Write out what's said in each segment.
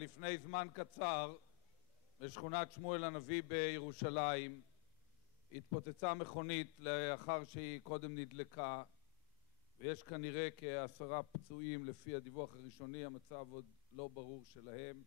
לפני זמן קצר בשכונת שמואל הנביא בירושלים התפוצצה מכונית לאחר שהיא קודם נדלקה ויש כנראה כעשרה פצועים לפי הדיווח הראשוני, המצב עוד לא ברור שלהם.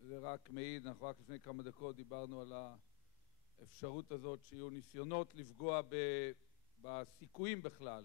זה רק מעיד, אנחנו רק לפני כמה דקות דיברנו על האפשרות הזאת שיהיו ניסיונות לפגוע בסיכויים בכלל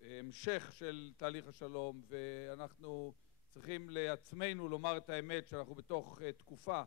להמשך של תהליך השלום ואנחנו צריכים לעצמנו לומר את האמת שאנחנו בתוך תקופה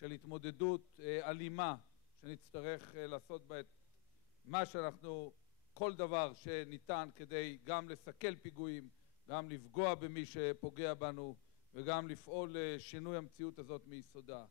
של התמודדות אלימה שנצטרך לעשות בה את מה שאנחנו כל דבר שניתן כדי גם לסכל פיגועים גם לפגוע במי שפוגע בנו וגם לפעול לשינוי המציאות הזאת מיסודה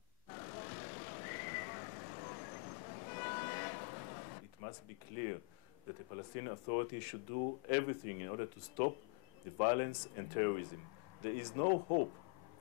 It must be clear that the Palestinian Authority should do everything in order to stop the violence and terrorism. There is no hope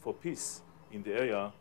for peace in the area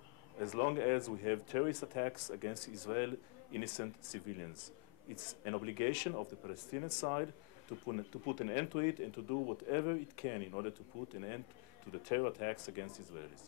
as long as we have terrorist attacks against Israel innocent civilians. It's an obligation of the Palestinian side to put, to put an end to it and to do whatever it can in order to put an end to the terror attacks against Israelis.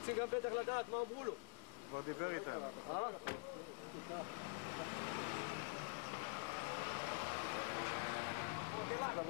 רוצים גם בטח לדעת מה אמרו לו. כבר דיבר איתנו.